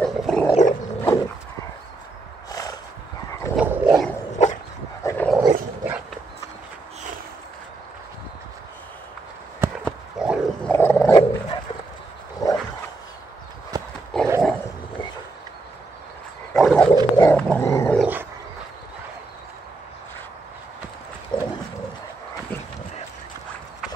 Thank you.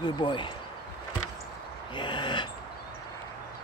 good boy. Yeah.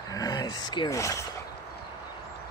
Ah, it's scary.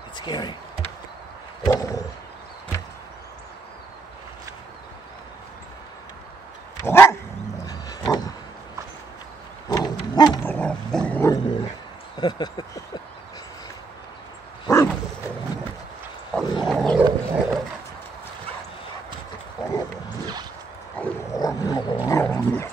It's scary.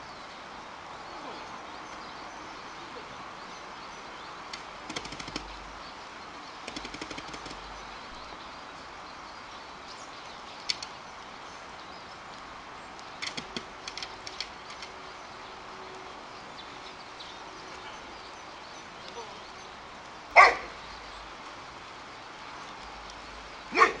Wait.